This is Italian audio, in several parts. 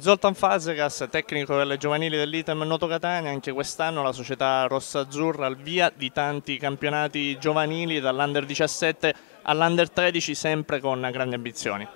Zoltan Fazekas, tecnico delle giovanili dell'Item Noto Catania, anche quest'anno la società rossa-azzurra al via di tanti campionati giovanili dall'Under 17 all'Under 13 sempre con grandi ambizioni.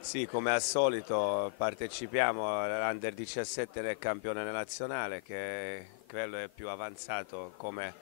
Sì, come al solito partecipiamo all'Under 17 del campione nazionale che quello è più avanzato come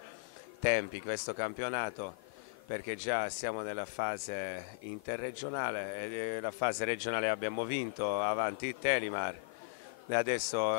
tempi questo campionato perché già siamo nella fase interregionale e la fase regionale abbiamo vinto avanti Telimar adesso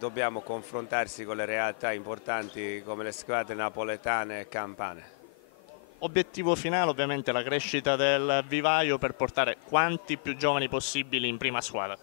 dobbiamo confrontarsi con le realtà importanti come le squadre napoletane e campane. Obiettivo finale ovviamente la crescita del vivaio per portare quanti più giovani possibili in prima squadra.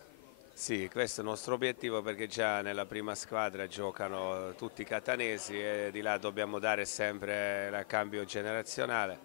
Sì, questo è il nostro obiettivo perché già nella prima squadra giocano tutti i catanesi e di là dobbiamo dare sempre il cambio generazionale.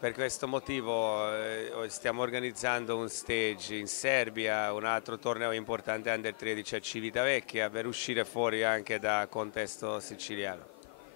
Per questo motivo eh, stiamo organizzando un stage in Serbia, un altro torneo importante Under 13 a Civitavecchia per uscire fuori anche dal contesto siciliano.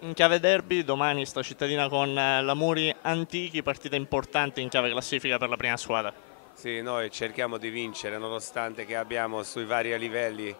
In chiave derby, domani sta cittadina con eh, la Muri Antichi, partita importante in chiave classifica per la prima squadra. Sì, noi cerchiamo di vincere nonostante che abbiamo sui vari livelli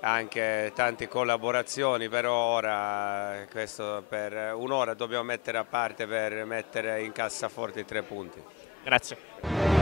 anche tante collaborazioni, però ora per un'ora dobbiamo mettere a parte per mettere in cassaforte i tre punti. Grazie.